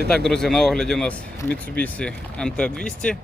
І так, друзі, на огляді у нас Mitsubishi MT200,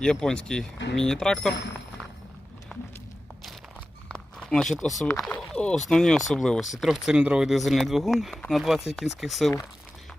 японський міні-трактор. Значить, особ... Основні особливості. Трьохциліндровий дизельний двигун на 20 кінських сил.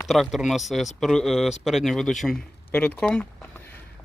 Трактор у нас е, з перу- е, з переднім ведучим передком,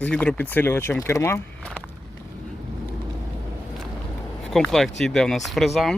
з гідропідсилювачем керма. В комплекті йде у нас фреза.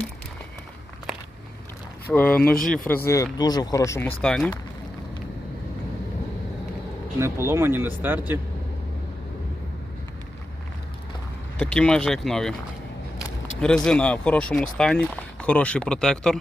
Е, Ножі фрези дуже в хорошому стані. Не поломані, не стерті. Такі майже як нові. Резина в хорошому стані, хороший протектор.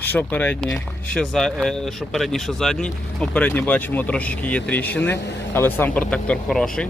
Що передній, ще за, е, що передній, що задній. Ну, передній бачимо трошечки є тріщини, але сам протектор хороший.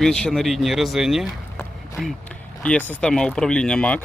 Він ще на рідній резині. Є система управління MAC.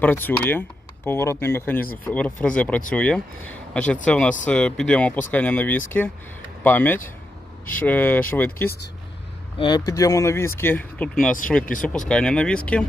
Працює. Поворотний механізм фрези працює. Значить, це у нас е, підйом опускання навіски, пам'ять, е, швидкість е, підйому навіски. Тут у нас швидкість опускання навіски.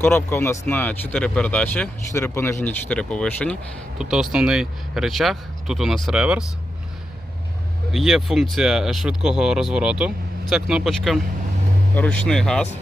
Коробка у нас на 4 передачі, 4 понижені, 4 повишені. Тут основний речах, тут у нас реверс. Є функція швидкого розвороту. Ця кнопочка, ручний газ.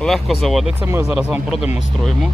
Легко заводиться, ми зараз вам продемонструємо.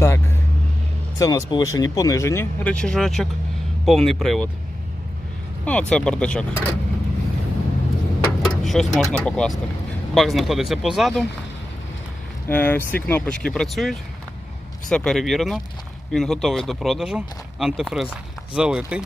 Так, це у нас повишені понижені речажочок, повний привод. Ну, це бардачок. Щось можна покласти. Бак знаходиться позаду. Е, Всі кнопочки працюють, все перевірено. Він готовий до продажу. Антифриз залитий.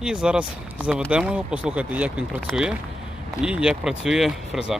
І зараз заведемо його, послухайте, як він працює і як працює фреза.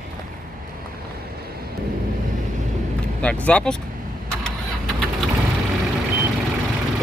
Так, запуск.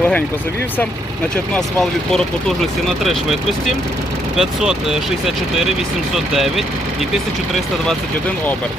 Легенько завівся. Значить, у нас вал відбору потужності на три швидкості: 564, 809 і 1321 оберт.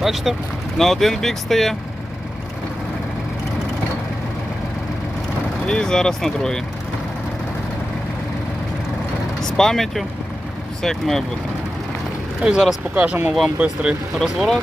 Бачите? На один бік стає. І зараз на другий. З пам'яттю, все як має бути. Ну і зараз покажемо вам швидкий розворот.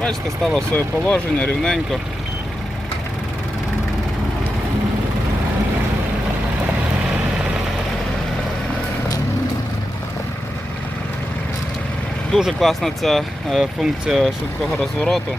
Бачите, стало своє положення рівненько. Дуже класна ця е, функція швидкого розвороту.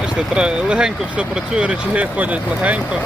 Бачите, легенько все працює, речаги ходять легенько.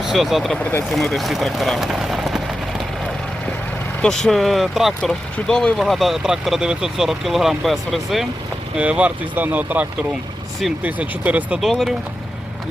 Ну все, завтра придеться мити всі трактора. Тож, е, трактор чудовий, вага трактора 940 кг без фрези. Е, Вартість даного трактору 7400 доларів.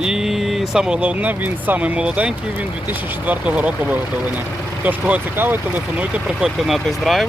І саме головне, він самий молоденький, він 2004 року виготовлення. Тож, кого цікавить, телефонуйте, приходьте на тест-драйв.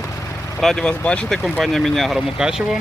Раді вас бачити, компанія Мінягро Мукачево.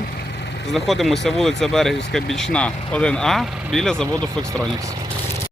Знаходимося вулиця Берегівська, Бічна, 1А, біля заводу Flextronics.